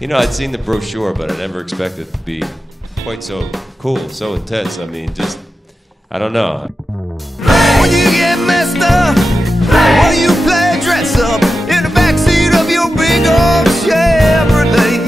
You know, I'd seen the brochure, but I never expected it to be quite so cool, so intense. I mean, just, I don't know. When you get messed up, when you play dress up in the backseat of your big old Chevrolet.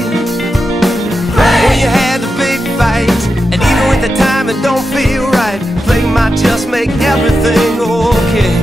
When you had the big fight, and even with the time it don't feel right, play might just make everything okay.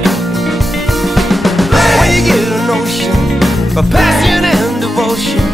When you get a notion of passion and devotion,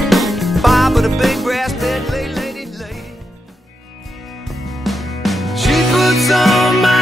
Puts on my